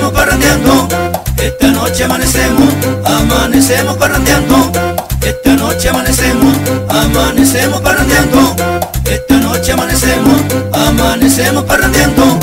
parrandeando. Esta noche amanecemos, amanecemos parrandeando. Esta noche amanecemos, amanecemos parrandeando. Esta noche amanecemos, amanecemos parrandeando.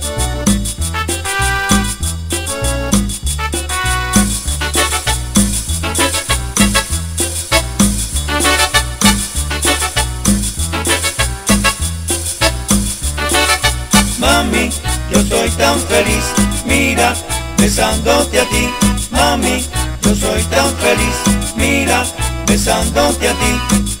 Tan feliz, mira, besándote a ti. Mami, yo soy tan feliz, mira, besándote a ti.